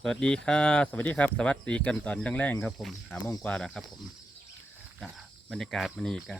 สวัสดีครับสวัสดีครับ สวัสดีกันตอนแรงๆครับ ผมหาโมงกว่าแล้วครับ ผมอะบรรยากาศมันนี่ก็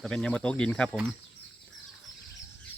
จะเป็นยามมาตกดินครับ ผม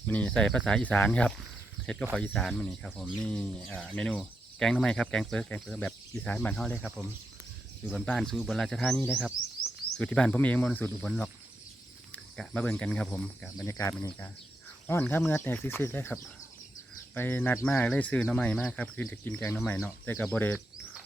มันนี่ใส่ภาษาอีสานครับเฮ็ดก็ขาวอีสานมันนี่ครับ ผมนี่อ่าเมนูแกงทำไมครับแกงเปิร์แกงเปิร์แบบอีสานบ้านเฮาเลยครับ ผมสูตรบนบ้านสูตรบนราชธานีเลยครับสูตรที่บ้านผมเองมันสูตรอุบลหรอกกะมาเบิ่งกันครับ ผมกับบรรยากาศมันนี่กะอ่อนครับเมื่อแตกซิดๆเลยครับ ไปนัดมากเลยซื้อน้ำใหม่มากครับคือจะกินแกงน้ำใหม่เนาะแต่กับบเด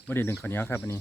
บเดหนึ่งข้าวเหนียวครับอันนี้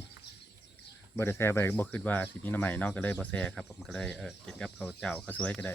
บเดแซ่ไปบ่คิดว่าสิมีน้ำใหม่เนาะก็เลยบ่แซ่ครับผมก็เลยเออกินกับข้าวเจ้าข้าวสวยก็ได้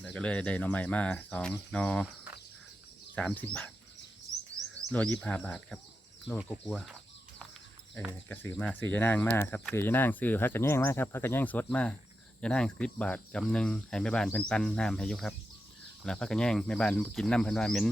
แล้วก็เลยได้น้ำใหม่มาสองนอสามสิบบาทโลยี่ห้าบาทครับโลก็กลัวเออกระสือมาซื้อยะนางมากครับซื้อยะนางซื้อพักกระแย่งมากครับพักกระแย่งสดมากยะนางสิบบาทกำหนึ่งให้แม่บ้านเพิ่นปันน้ำให้ยู่ครับ แล้วพักกันแย่งแม่บ้านกินน้ำเพิ่นว่าเหม็น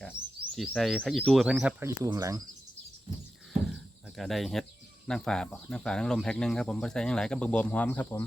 กะสีใส่พักอีตู้เพิ่นครับพักอีตูข้างหลัง แล้วก็ได้เฮ็ดนั่งฝาบ่นั่งฝานั่งลมแพ็กหนึ่งครับผมบ่ใส่ยังหลก็บิ่งบวมหอมครับผม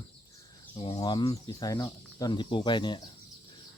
บวหอมสีใส่เนาะต้นที่ปลูกไปเนี่ย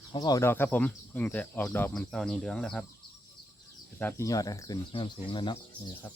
เขาก็ออกดอกครับผมเพิ่งจะออกดอกมือนเช้านี้เหลืองแล้วครับสาบที่ยอดอะขึ้นเริ่มสูงแล้วเนาะนี่ครับ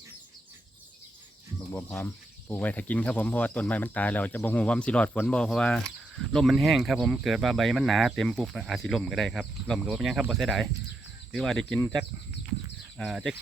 บิ่งบวมหอมปลูกไว้ถ้ากินครับผมเพราะว่าต้นไม้มันตายแล้วจะบ่ฮู้ว่ามันสิรอดฝนบ่เพราะว่า ลมมันแห้งครับผมเกิดว่าใบมันหนาเต็มปุ๊บอาจสิล่มก็ได้ครับล่มก็ว่าเป็นหยังครับบ่เสียดายหรือว่าได้กินจักอ่าจัก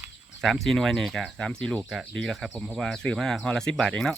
สามสี่หน่วยเนี่ยกะสามสี่ลูกกะดีแล้วครับผมเพราะว่าซื้อมาห่อละสิบบาทเองเนาะ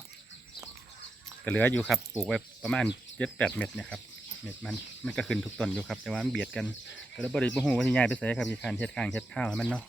ก็เหลืออยู่ครับปลูกไว้ประมาณเจ็ดแปดเม็ดเนี่ยครับเม็ดมันมันก็ขึ้นทุกต้นอยู่ครับแต่ว่ามันเบียดกันก็เลยบริบหูว่าที่ย้ายไปใส่ครับที่คานเฮ็ดข้างเฮ็ดข้าวให้มันเนาะ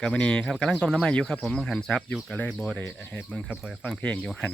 กับวันนี้ครับกำลังต้มน้ำมันอยู่ครับผมมังหันซับอยู่ก็เลยโบได้ให้เบิ่งครับพอฟังเพลงอยู่หัน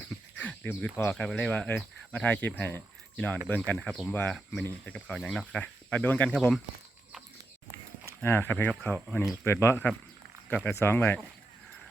ลืมคือพอครับเลยว่าเออมาถ่ายคลิปให้ พี่น้องเดี๋ยวเบิ่งกันนะครับผมว่ามื้อนี้เฮ็ดกับเขาวหยังนาะค่ะไปเบิ่งกันครับผมอ่าครับเฮ็ดกับเขาวอันนี้เปิดเบาะครับกับแปดสองไว้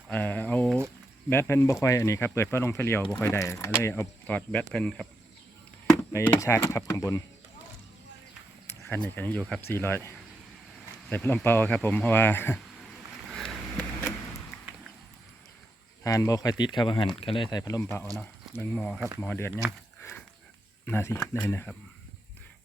เอ่อเอาแบตเพิ่นบ่ค่อยอันนี้ครับเปิดเพื่อลงไฟเลี้ยวบ่ค่อยได้ก็เลยเอาตอดแบตเพิ่นครับไปชาร์จครับข้างบนคันนี้ก็ยังอยู่ครับ400ใส่พัดลมเป่าครับผมเพราะว่าทานบ่ค่อยติดครับอาหารก็เลยใส่พัดลมเป่าเนาะเบิ่งหมอครับหมอเดือดยัง นาสิได้นะครับ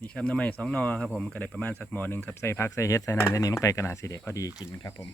นี่ครับน้ำมันสองนอครับผมก็ได้ประมาณสักหมอหนึ่งครับใส่พักใส่เฮ็ดใส่นันใส่นี่ลงไปกระนาสิเด็พอดีกินครับผม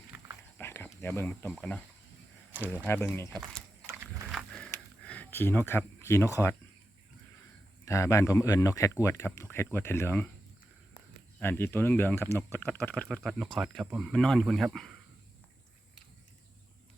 อะครับเดี๋ยวเบิ้งมาต้มกันเนาะเออห้าเบิ้งนี่ครับขี่นกครับขี่นกคอดถ้าบ้านผมเอิญนกแคทกวดครับนกแคทกวดแถเหลืองอันที่ตัวเหลืองๆครับนกกดกดกดกดกดกดนกคอดครับผมมันนอนอยู่คุณครับ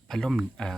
พัดลมอ่า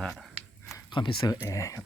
คอมเพรสเซอร์แอร์ครับ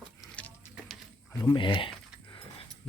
พัดลมแอร์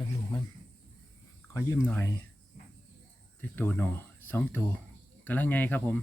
บิ่งลูกมันขอยืมหน่อยเจ็กตัวหนอสองตัวกำลังไงครับผม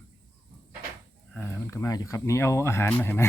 อ่ามันก็มาอยู่ครับนี่เอาอาหารมาให้มัน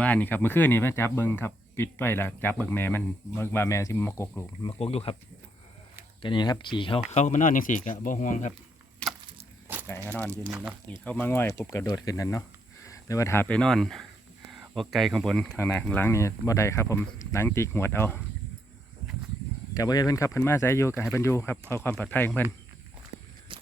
ว่านี่ครับเมื่อคืนนี่มาจับเบิ่งครับปิดไว้ล้วจับเบิ่งแม่มันเบิ่งว่าแม่ที่มากกลูกมากกอยู่ครับก็นี่ครับขี่เขาเขามานอนยังสี่กะบ่ห่วงครับไก่ก็นอนอยู่นี่เนาะนี่เข้ามาง่อยปุ๊บกระโดดขึ้นนั่นเนาะแต่ว่าถาไปนอนออกไกลข้างบนข้างหน้าข้างหลังนี่บ่ได้ครับ ผมหนังติกหวดเอา กับว่าเพิ่อนครับเพิ่อนมาใส่อยู่กับให้เพิ่นอยู่ครับเพื่อความปลอดภัยของเพิ่อน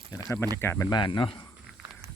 นี่แหละครับบรรยากาศบ้านๆเนาะ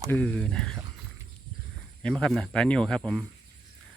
เออนะครับเห็นไหมครับนะปลานิวครับผม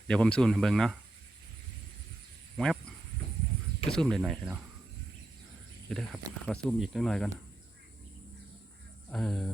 เดี๋ยวผมซูมเบิ่งเนาะแวบก็ซูมเลยหน่อยเนาะเดี๋ยวด้อครับขอซูมอีกนิดหน่อยก่อนเออ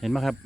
เห็นไหมครับ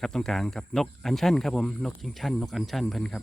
ครับตรงกลางครับนกอัญชันครับผมนกชิงชันนกอัญชันเพิ่อนครับ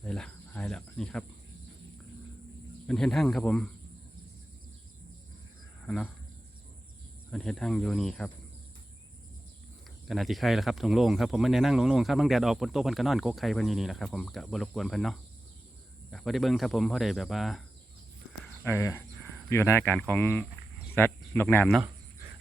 เลยล่ะหายแล้วนี่ครับ เป็นเทนทั้งครับผมเนาะเป็นเทนทั้งอยู่นี่ครับขณะที่ไข่แล้วครับตรงโล่งครับผมม่ได้นั่งโล่งครับตั้งแดดออกบนโต๊ะพันก็นอนกกไข่พันอยู่นี่แหละครับผมกับบรบกวนพันเนาะพอได้เบิ้งครับผมพอได้แบบว่าเออวิวัฒนาการของสัตว์นกน้ำเนาะ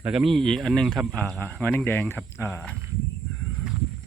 แล้วก็มีอีกอันหนึงครับอ่างอนแดงๆครับอ่า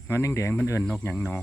งอนแดงๆมันเอิญนกหยังเนอ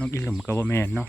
นกอีหลุมกบแมนเนาะ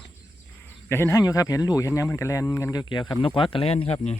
ก็เห็นห้างอยู่ครับ เห็นลูกเห็นยังมันกระแลนกันเกี่ยวๆครับนกกวักกระแลนครับนี่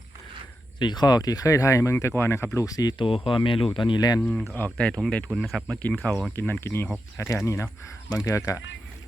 สี่ข้อกที่เคยไทยเมืองแต่ก่อนนะครับ ลูกสี่ตัวพ่อแม่ลูกตอนนี้แล่นออกได้ทงได้ทุนนะครับมากินเขากินนั่นกินนี่หกแถวนี้เนาะบางเทือกะ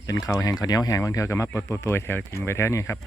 เป็นเขาแห้งเขาเนียวแห้งบางเทือกะมาโปรยๆแถวทิ้งไปแถวนี้ครับ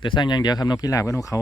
แต่สร้างอย่างเดียวครับนกพิราบกับนกเขา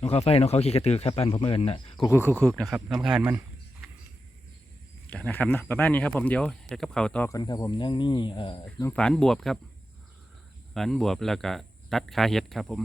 นกเขาไฟนกเขาขี้กระตือครับบ้านผมเอิญนะคุกๆๆๆนะครับลำคาญมันนะครับนะประมาณนี้ครับผมเดี๋ยวจะกับเขาต่อกันครับผมยังมีเอ่อน้องฝานบวบครับ ฝันบวบแล้วก็ตัดขาเห็ดครับผม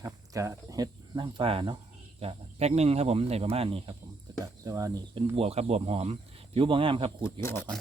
ครับกะเห็ดนั่งฟ้าเนาะกก็แพ็คหนึ่งครับผมในประมาณนี้ครับผมแต่ก็แต่ว่านี่เป็นบวบครับบวบหอม ผิวบางงามครับขูดผิวออกก่อน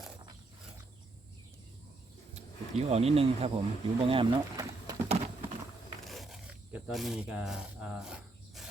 ขูดผิวออกนิดนึงครับผมผิวบางงามเนาะก็ตอนนี้ก็อ่า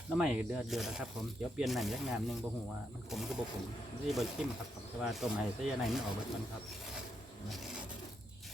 น้ำใหม่เดือดเดือดแล้วครับผมเดี๋ยวเปลี่ยนหนังยักน้ำหนึ่งบ่หูว่ามันขมก็บ่ขมไม่ได้บิดเข้มครับแต่ว่าต้มให้เส้นในมันออกเบิดมันครับ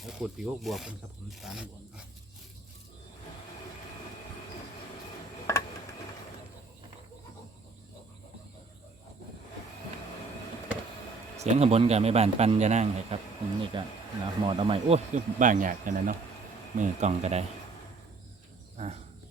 แล้วขูดผิวบวบกันครับผมสารบนเสียงขบวนกับไม่บานปันจะนั่งเลยครับนนี่ก็นะหมอดเอาใหม่โอ้ยคือบางอยากกันนะเนาะมือกล่องก็ได้อะ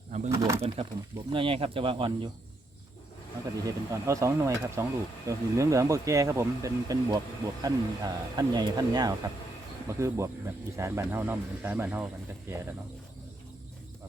เอาเบิ้งบวกกันครับผมบวกเนื้อใหญ่ครับจะว่าอ่อนอยู่เอากระดิ่งเป็นตอนเอาสองหน่วยครับสองลูกเหลืองเหลืองบวกแก่ครับผมเป็นเป็นบวกบวกพันอ่าพันใหญ่พันยาวครับ ก็คือบวกแบบอีสานบ้านเฮาเนาะอีสานบ้านเฮามันก็แก่แล้วเนาะ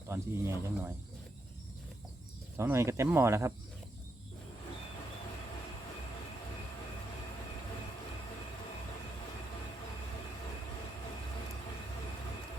ตอนที่ใหญ่จังหน่อยสองหน่วยก็เต็มหม้อแล้วครับ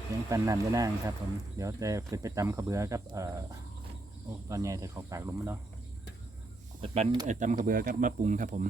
เลี้ยงปันน้ำจะนั่งครับผมเดี๋ยวแต่เกิดไปตำขาวเบือกับเอ่อโอ้ตอนใหญ่แต่เขาปากลมเนาะเปิดปันเอ่อตำขาวเบือกับมะปรุงครับผม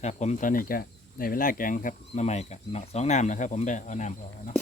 ครับผมตอนนี้ก็ ในเวลาแกงครับมาใหม่กับเนาะสองน้ำนะครับ ผมไปเอาน้ำออกเนาะ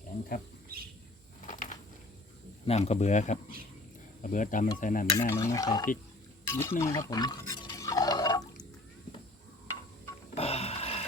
แกงครับน้ำขาวเบือครับขาวเบือตำใส่น้ำจะนั่งแล้วนะใส่พริกนิดนึงครับผมอ่า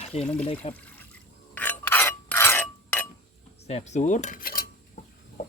เทลงไปเลยครับแสบสูตร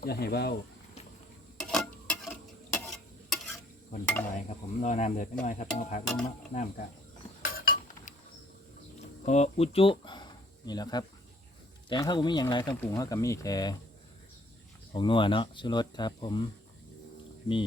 อย่าให้เบ้าคนทั้งหลายครับผมรอน้ำเดือดไปหน่อยครับเอาผักลงเนาะน้ำกะ ก็อุจจุ นี่แหละครับ แกงข้าวก็มีอย่างไรเครื่องปรุงข้าวกับมีแค่ผงนัวเนาะชูรสครับ ผมมี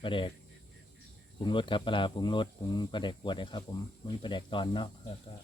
ปลาแดกปรุงรสครับปลาปรุงรสปรุงปลาแดกขวดนะครับ ผมมีปลาแดกตอนเนาะแล้วก็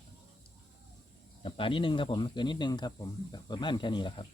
น้ำปลานิดนึงครับผมเกลือนิดนึงครับ ผมก็ประมาณแค่นี้แหละครับ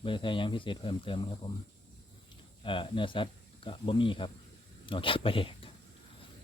เบอร์ไทยยังพิเศษเพิ่มเติมครับผมเอ่อเนื้อสัตว์ก็บ่มีครับนอกจากปลาแดก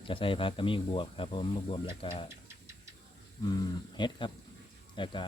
จะใส่ผักก็มีบวบครับ ผมบวบแล้วก็ อืมเฮ็ดครับ แล้วก็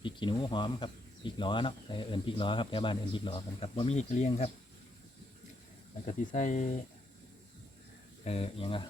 พริกขี้หนูหอมครับพริกล้อเนาะใส่เอิญพริกล้อครับแถวบ้านเอิญพริกล้อกันครับบ่มีพริกกระเลียงครับ แล้วก็ที่ใส่เอ่อยังอะ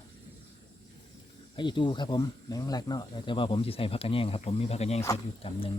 ผักอีตูครับผมนังหลักเนาะแต่ว่าผมจะใส่ผักกระแยงครับผมมีผักกระแยงสดอยู่กำหนึ่ง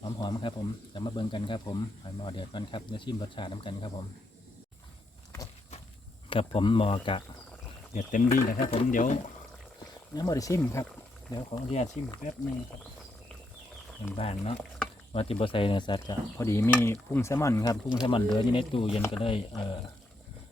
หอมๆครับผมจะมาเบิ่งกันครับผมหอยหมอเดือดก่อนครับเดี๋ยวชิมรสชาติน้ำกันครับผมกับผมหมอกะเดือดเต็มที่นะครับผมเดี๋ยวยังไม่ได้ชิมครับ เดี๋ยวขออนุญาตชิมแป๊บนึงครับเป็นบ้านเนาะวัติบไซเนื้อสัตว์ก็พอดีมีพุ่งแซลมอนครับพุ่งแซลมอนเหลืออยู่ในตู้เย็นก็เลยเออ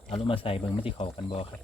เอาลงมาใส่เบิ่งไม่ที่เขากันบอครับ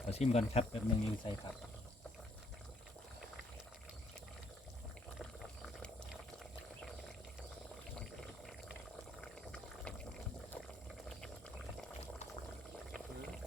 ขอชิมก่อนครับแป๊บนึงยังใส่ครับ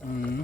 อืม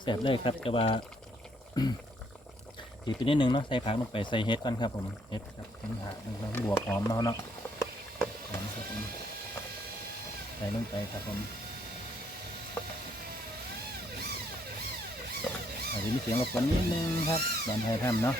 แสบเลยครับแต่ว่า ถีบไปนิดนึงเนาะใส่ผักลงไปใส่เห็ดก่อนครับผมเห็ดครับเป็นผักต้องบวกหอมเนาะเนาะหอมครับผมใส่ลงไปครับผมอาจจะมีเสียงรบกวนนิดนึงครับตอนไทยทำเนาะ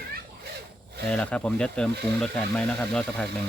ใช่แล้วครับผมจะเติมปรุงรสชาติไหมนะครับรอสักพักหนึ่ง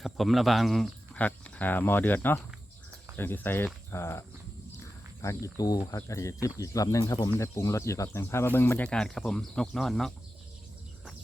ครับผมระวังผักหาหมอเดือดเนาะเดี๋ยวจะใส่อ่าพักอีกตูพักอะไรซิบอีกรอบหนึงครับผมได้ปรุงรสอีกรอบหนึ่งพามาเบิ่งบรรยากาศครับผมนกนอนเนาะ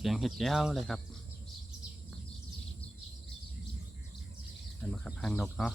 เสียงเห็ดแก้วเลยครับเห็นไหมครับหางนกเนาะ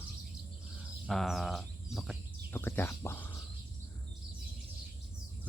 นกกระนกกระจาบบ่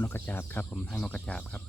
นกกระจาบครับ ผมหางนกกระจาบครับ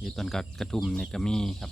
อยู่ต้นกระกระทุ่มในกระมี่ครับ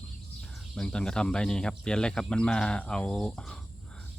เบิ่งต้นกระท่อมใบนี้ครับเตียนเลยครับมันมาเอา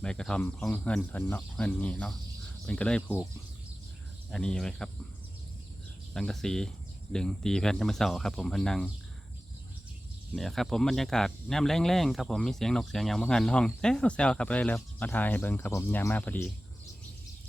ใบกระท่อมของเฮินเพิ่นเนาะเฮินนี่เนาะเป็นก็เลยผูก อันนี้ไว้ครับสังกะสีดึงตีแผ่นจะมาเสาครับ ผมพนัง เนี่ยครับผมบรรยากาศน้ำแรงๆครับผมมีเสียงนกเสียงอย่างบางหันห้องแซวแซวครับเลยแล้วมาถ่ายให้เบิ้งครับผมยางมากพอดี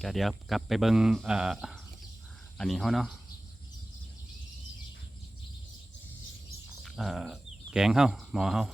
ก็เดี๋ยวกลับไปเบิ้งเอ่ออันนี้เขาเนาะเอ่อแกงเขาหมอเขา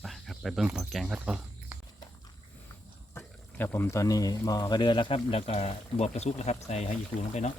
ไปครับไปเบิ้งหมอแกงเขาต่อครับผมตอนนี้หมอก็เดือดแล้วครับ แล้วก็บวบกระซุกแล้วครับใส่ให้อีกฟูลงไปเนาะ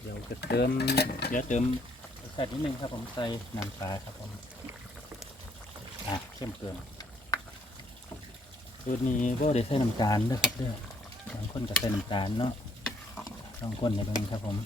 เดี๋ยวจะเติมเดี๋ยวเติม รสชาตินิดนึงครับผมใส่น้ำปลาครับผมอะเข้มเกินสูตรนี้ก็ได้ใส่น้ำตาลด้วยครับเด้อบางคนก็ใส่น้ำตาลเนาะลองคนในบิ่งครับผม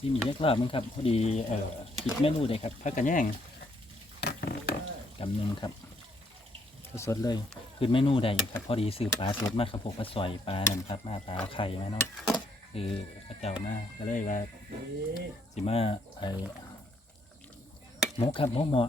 ซีมีเยอะรอบมึงครับพอดีเอ่อคิดเมนูเลยครับพักกันแย่งกำหนึ่งครับสดเลยคือเมนูใดครับ พอดีซื้อปลาสดมากครับผมปลาสอยปลานั่นครับมาปลาไข่มาเนาะ คือพระเจ้ามาก็เลยว่าสิมาไอหมูครับหมูหมอ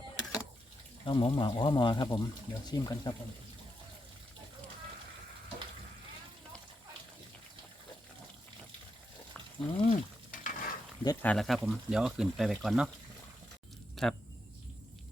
ต้องหมูหมออ๋อหมอครับผมเดี๋ยวชิมกันครับผมอืมเด็ดขาดแล้วครับผมเดี๋ยวเอาขึ้นไปไปก่อนเนาะครับ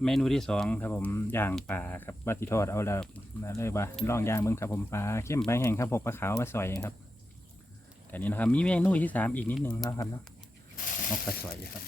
เมนูที่สองครับผมย่างปลาครับวัตถิทอดเอาแล้วมาเลยว่าลองย่างเบิ้งครับผมปลาเข้มปลาแห้งครับผมปลาขาวปลาสอยครับ แต่นี้นะครับ มีเมนูที่สามอีกนิดนึงนะครับเนาะนกปลาสอยครับ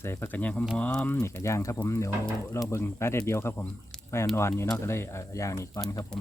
ใส่ผักกระเทียมหอมๆนี่ก็ย่างครับผม เดี๋ยวเราเบิ้งปลาเด็ดเดียวครับผมไฟอ่อนๆอยู่เนาะก็เลยเอย่างนี่ก่อนครับผม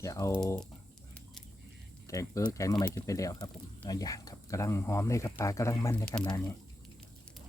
เดี๋ยวเอาแกงเปื้อแกงใหน่อไม้จะไปแล้วครับผมอย่างครับกำลังหอมเลยครับปลากำลังมันในขณะนี้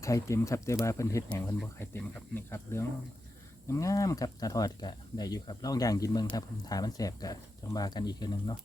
ไข่เต็มครับแต่ว่าเพิ่นเฮ็ดแห่งเพิ่นบ่ไข่เต็มครับนี่ครับเรื่องงามๆครับตาทอดกะได้อยู่ครับลองย่างกินเบิ่งครับผมถามันแสบกะจังว่ากันอีกคืนหนึ่งเนาะ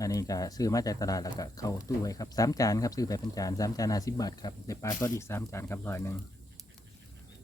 อันนี้ก็ซื้อมาจากตลาดแล้วก็เข้าตู้ไว้ครับสามจานครับซื้อไปเป็นจานสามจานห้าสิบบาทครับได้ปลาทอดอีกสามจานครับร้อยหนึ่ง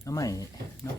น้ำใหม่เนาะ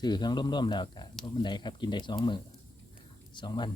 ซื้อเครื่องร่วมๆแล้วกะบ่เป็นไดครับกินได้สองมือสองวัน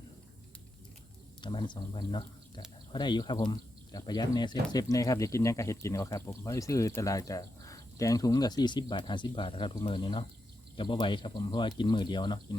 ประมาณสองวันเนาะก็พอได้อยู่ครับผมกับประหยัดเนเซฟเซฟเนครับอยากกินยังก็เห็ดกินเอาครับผมเพราะซื้อตลาดกับแกงถุงกับสี่สิบบาทห้าสิบบาทนะครับทุกมือนี้เนาะจะบ่ไหวครับผมเพราะว่ากินมือเดียวเนาะกิน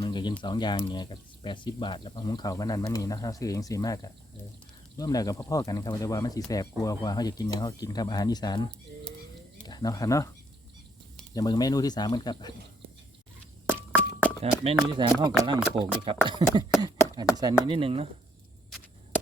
มันก็กินสองอย่างเนี่ยกับ แปดสิบบาท แล้วก็หุงข้าวมันนั่นมันนี่เนาะถ้าซื้อเองซื้อมากอะเออร่วมแล้วกับพ่อๆกันครับแต่ว่ามันสีแสบกลัวกว่าเขาอยากกินหยังเขากินครับอาหารอีสานเนาะครับเนาะอย่ามึงเมนูที่สามกันครับครับเมนูที่สามห้องกำลังโขกอยู่ครับ อาจจะสั่นนิดนึงเนาะ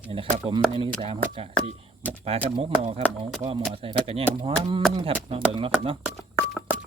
นี่นะครับ ผมเมนูที่สามครับกะสิหมกปลาครับหมกหมอครับหมอเพราะว่าหมอใส่ผักกระเทียมหอมๆครับเนาะเบิ่งเนาะครับเนาะ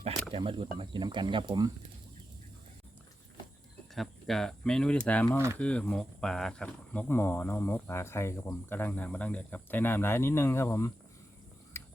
ไปจะมาดูดมากินน้ำกันครับผม ครับกะเมนูที่สามห้องก็คือหมกปลาครับหมกหมอเนาะหมกปลาไข่ครับผมกำลังน้ำกำลังเดือดครับใส่น้ำร้ายนิดนึงครับผม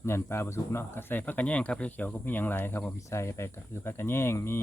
หยันปลาผสุกเนาะก็ใส่ผักกระเทียมครับเขียวก็มีอย่างไรครับผมใส่ไปก็คือผักกระเทียมมี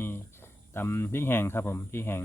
ตำพริกแห้งครับผมพริกแห้ง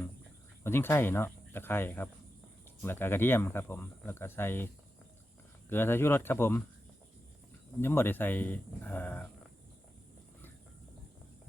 คนทิ้งไข่เนาะตะไคร่ครับ แล้วก็กระเทียมครับผม แล้วก็ใส่เกลือใส่ชูรสครับผมยังบ่ได้ใส่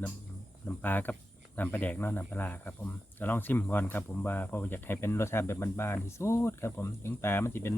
น้ำน้ำปลากับ น้ำปลาแดกเนาะน้ำปลาร้าครับผมจะลองชิมก่อนครับผมว่าเพราะว่าอยากให้เป็นรสชาติแบบบ้านๆที่สุดครับผมถึงปลามันจะเป็น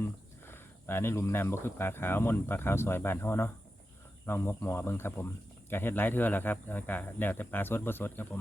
ปลาในหลุมน้ำบ่คือปลาขาวมนปลาขาวสวยบานเฮาเนาะลองมกหมอเบิ่งครับผมก็เฮ็ดหลายเทื่อแล้วครับก็แล้วแต่ปลาสดบ่สดครับผม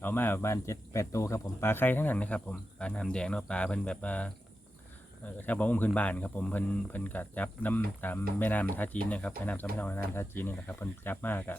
เอามาบ้านเจ็ดแปดตัวครับผมปลาไข่ทั้งนั้นนะครับผมปลาน้ำแดงเนาะปลาเพิ่นแบบว่าเออชาวบ้านพื้นบ้านครับผมเพิ่นเพิ่นก็จับน้ำตามแม่น้ำท่าจีนเนะครับแม่น้ำสามพี่น้องแม่น้ำท่าจีนนี่นะครับเพิ่นจับมากอะ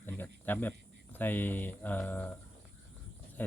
เพิ่นก็จับแบบใส่เอ่อ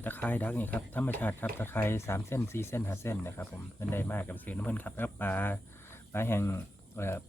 ตะไคร้ดักนี่ครับธรรมชาติครับตะไคร้สามเส้นสี่เส้นห้าเส้นนะครับผมเพิ่นได้มากกับซื้อน้ำเพิ่นครับแล้วปลาปลาแห้ง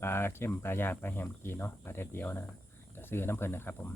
ปลาเข้มปลายาปลาแห้งเมื่อกี้เนาะปลาแดดเดียวนะก็ซื้อน้ำเพิ่นนะครับผม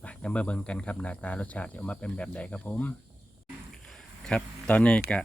ไปยังเบิ่งเบิ่งกันครับหน้าตารสชาติจะออกมาเป็นแบบใดครับผม ครับตอนนี้กะ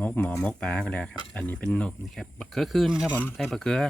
มกหมอมกปลาก็แล้วครับ อันนี้เป็นหนุบนะครับบักเขือคืนครับผมใส่บักเขือ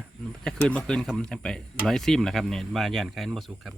จะคืนบักคืนครับใส่ไปร้อยซิมนะครับเนี่ยบาย่านไข่นบสุกครับ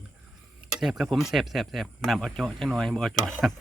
แซ่บครับผมแซ่บแซ่บแซ่บนำเอาเจาะจังหน่อยบ่เอาเจาะครับ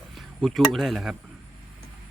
อุจุได้แหละครับ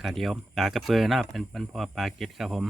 กะเดียวปลากระเปือหน้าเป็นเป็นพอปลาเก็ดครับผม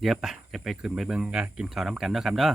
เดี๋ยวปะจะไปขึ้นไปเบิงกกินข้าวน้ำกันเนาะครับเด้อ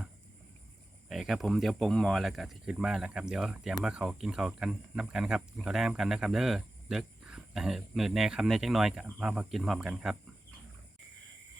ไปครับผมเดี๋ยวปงหมอแล้วก็จะขึ้นบ้านแล้วครับเดี๋ยวเตรียมว่าเขากินเขาวกันน้ำกันครับกินเขาวได้น้ำกันนะครับเด้อเด็กหนืดแน่คำในจักหน่อยกับมามากินพร้อมกันครับ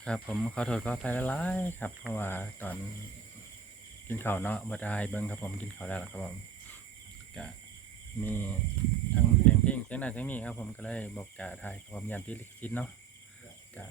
ครับผมขอโทษขออภัยหลายครับ เพราะว่าตอนกินข้าวเนาะบ่ได้เบิงครับผมกินข้าวแล้วครับผม ก็มีทั้งเสียงเพลงเสียงนั้นเสียงนี้ครับ ผมก็เลยบอกกาถ่ายครับผมยันที่ลิขิตเนาะก็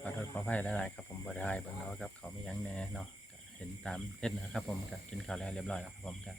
ขอโทษขออภัยหลายๆครับผมบ่ได้เบิ่งเนาะครับเขาไม่ยั้งแน่เนาะก็เห็นตามเฮ็ดนะครับ ผมก็กินข้าวแล้วเรียบร้อยแล้วครับผมก็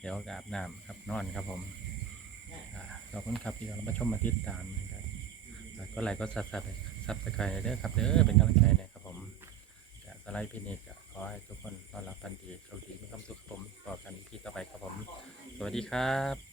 เดี๋ยวก็อาบน้ำครับนอนครับผมอ่าขอบคุณครับที่เรามาชมมาติดตามนะครับแล้วก็ไลค์ก็ซับซับซับสไครต์เด้อครับเด้อเป็นกำลังใจนะครับผมก็สไลด์พินิจก็ข อให้ทุกคนนอนหลับฝันดีโชคดีมีความสุขครับผมต่อกันที่ต่อไปครับผม สวัสดีครับ